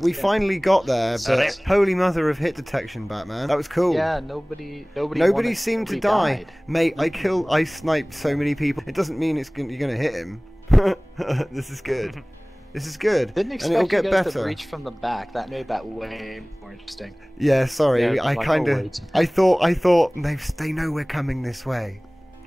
We finally got there, but holy mother of hit detection, Batman. That was cool. Yeah, nobody, nobody. Nobody wanted- seemed to die. died. Mate, I kill, I sniped so many people. It doesn't mean it's gonna, you're gonna hit him. this is good. This is good. Didn't and expect it'll you get guys to better. breach from the back. That made that way more interesting. Yeah, sorry. Yeah, I like, kind oh, of, wait. I thought, I thought they they know we're coming this way.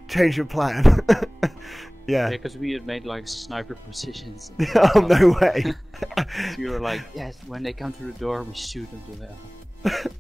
Change your plan. Yeah, yeah. because we had made like sniper positions. oh no way. So you were like, yes, when they come through the door, we shoot them to hell.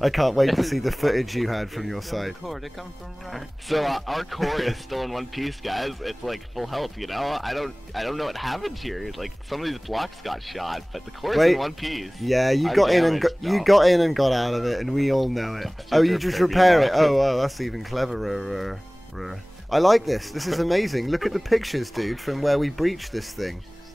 I can't wait to see the footage you had from your They're on the side. core, They come from right. So uh, our core is still in one piece, guys. It's like full health, you know. I don't, I don't know what happened here. Like some of these blocks got shot, but the core is Wait. in one piece. Yeah, you I'm got in and got, damaged, you got in and got out of it, and we all know it. Oh, you just repair repair it. Oh, well, that's even cleverer. uh, I like this. This is amazing. Look at the pictures, dude, from where we breached this thing.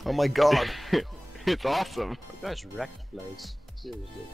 Oh my god. it's awesome. You guys wrecked the place. Seriously.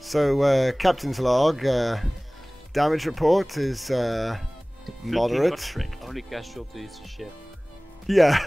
So, uh, captain's log. Uh, damage report is uh, moderate. Only casualty is the ship. Yeah.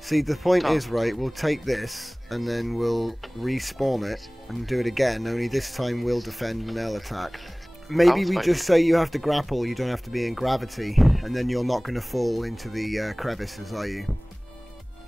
See, the point Tom. is, right, we'll take this, and then we'll respawn it, and do it again, only this time we'll defend and they'll attack. Maybe we just say you have to grapple, you don't have to be in gravity, and then you're not going to fall into the uh, crevices, are you?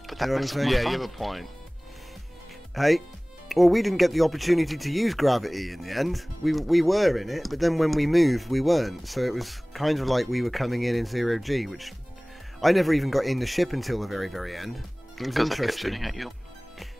But You that know what I'm it saying? Yeah, you have a point. Hey? Well, we didn't get the opportunity to use gravity in the end. We, we were in it, but then when we moved, we weren't. So it was kind of like we were coming in in zero G, which I never even got in the ship until the very, very end. It was Because I kept interesting. shooting at you.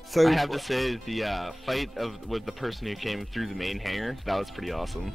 So I have to say the uh, fight of with the person who came through the main hangar that was pretty awesome.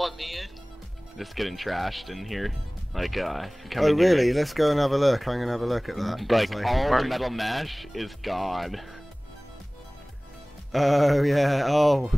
What, me? Just getting trashed in here, like uh. Oh coming here. really? Let's go and have a look. I'm gonna have a look at that. Like 'cause I- all the metal mesh is gone. Oh yeah. Oh.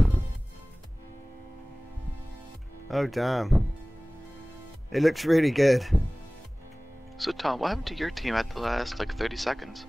Oh damn. It looks really good. So Tom, what happened to your team at the last like 30 seconds?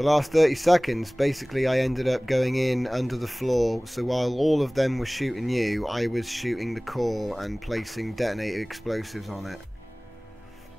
The last 30 seconds, basically, I ended up going in under the floor. So while all of them were shooting you, I was shooting the core and placing detonated explosives on it.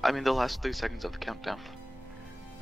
I mean the last 30 seconds of the countdown.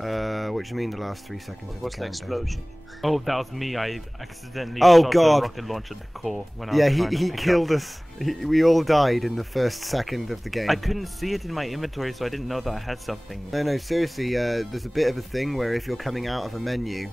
Uh, what do you mean the last three seconds What of was the the explosion? Oh, that was me. I accidentally Oh, shot God. the rocket launcher at the core when I Yeah, was he, he killed up. us. He, we all died in the first second of the game. I couldn't see it in my inventory, so I didn't know that I had something. No, no, seriously, uh, there's a bit of a thing where if you're coming out of a menu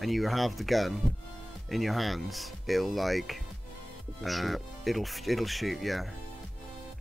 and you have the gun in your hands, it'll like, uh, it'll f- it'll shoot. Yeah,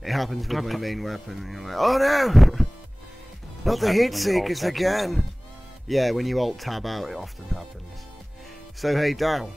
it happens with my main weapon. And you're like, oh no, not the heat happens when seekers again. Yeah, when you alt tab out, it often happens. So hey, Dow,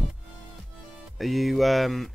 are you um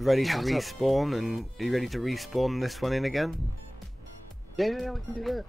ready Yeah, to what's respawn? And are you ready to respawn this one in again? Yeah, yeah, yeah, we can do that.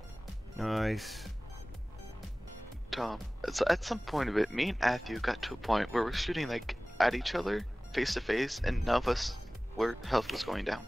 Nice. Tom, so at some point of it, me and Matthew got to a point where we're shooting like at each other face to face, and none of us were health was going down.